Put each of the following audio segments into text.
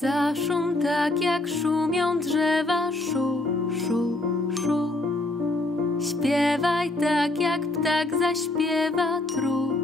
Za szum tak jak szumią drzewa, szu, szu, szu. Śpiewaj tak jak ptak zaśpiewa, tru,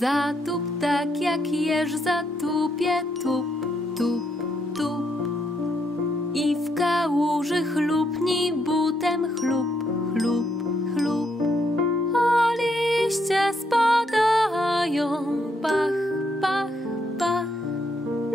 Zatup tak jak jeż zatupie, tup, tup, tup. I w kałuży chlupni butem chlup, chlup, chlup. A liście spadają, pach, pach, pach.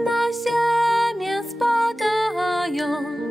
Na ziemię spadają,